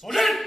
Solin!